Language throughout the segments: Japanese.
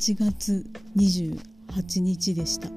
8月28日でした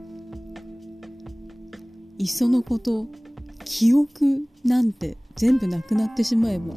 いっそのこと記憶なんて全部なくなってしまえば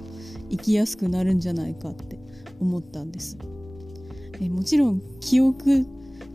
生きやすくなるんじゃないかって思ったんですえもちろん記憶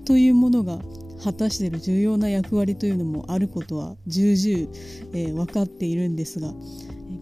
というものが果たしている重要な役割というのもあることは重々、えー、分かっているんですが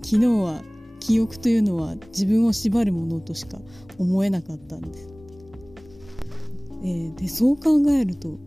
昨日は記憶というのは自分を縛るものとしか思えなかったんです。えー、でそう考えると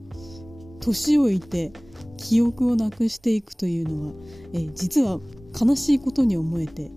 年老いて記憶をなくしていくというのは、えー、実は悲しいことに思えて、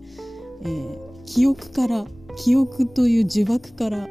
えー、記憶から記憶という呪縛から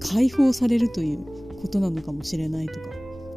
解放されるということなのかもしれないとか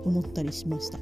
思ったりしました。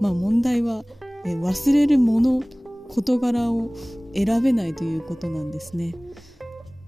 まあ問題は、え、忘れるもの事柄を選べないということなんですね。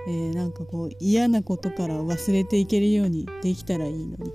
えー、なんかこう嫌なことから忘れていけるようにできたらいいのに。